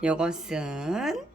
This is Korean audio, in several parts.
이것은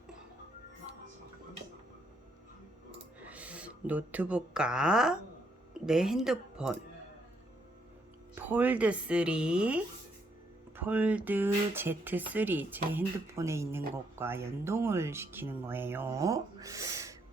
노트북과 내 핸드폰 폴드 3 폴드 Z3 제 핸드폰에 있는 것과 연동을 시키는 거예요.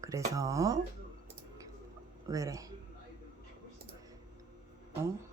그래서 왜래? 어?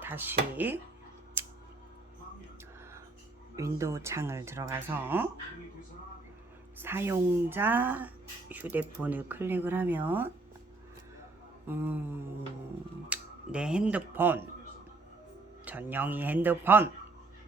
다시 윈도우 창을 들어가서 사용자 휴대폰을 클릭을 하면 음, 내 핸드폰 전영이 핸드폰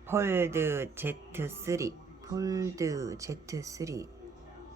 폴드 Z3 폴드 Z3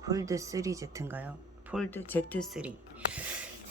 폴드 3Z인가요? 폴드 Z3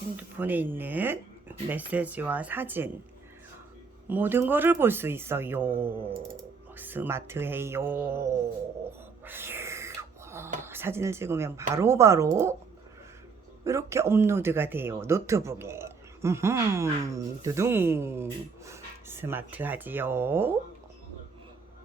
핸드폰에 있는 메시지와 사진 모든 거를 볼 수 있어요. 스마트해요. 사진을 찍으면 바로바로 이렇게 업로드가 돼요. 노트북에. 두둥. 스마트하지요.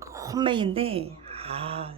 컴맹인데 아,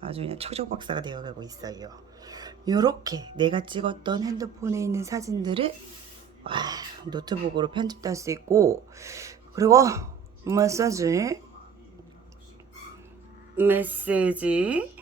아주 그냥 척척박사가 되어가고 있어요. 이렇게 내가 찍었던 핸드폰에 있는 사진들을 와, 노트북으로 편집도 할 수 있고 그리고 메시지 메시지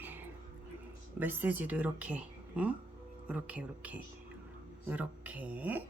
메시지도 이렇게 응? 이렇게 이렇게 이렇게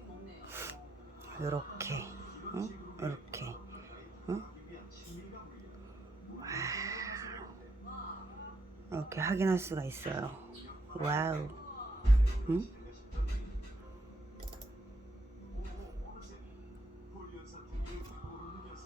이렇게 응? 이렇게 응? 와, 이렇게 확인할 수가 있어요. 와우. 응?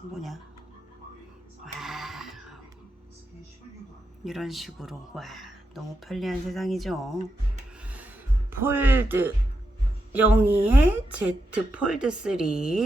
뭐냐? 와. 이런 식으로 와 너무 편리한 세상이죠. 폴드 영이의 Z 폴드 3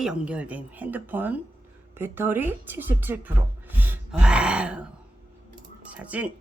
연결된 핸드폰 배터리 77% 와우 사진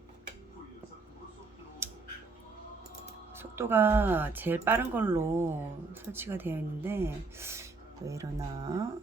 속도가 제일 빠른 걸로 설치가 되어 있는데 왜 이러나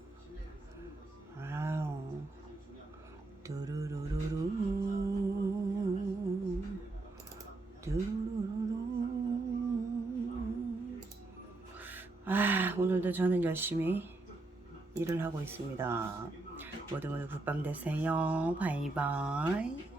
와우. 두루루루루 두루루루 아 오늘도 저는 열심히 일을 하고 있습니다 모두 모두 굿밤 되세요 바이바이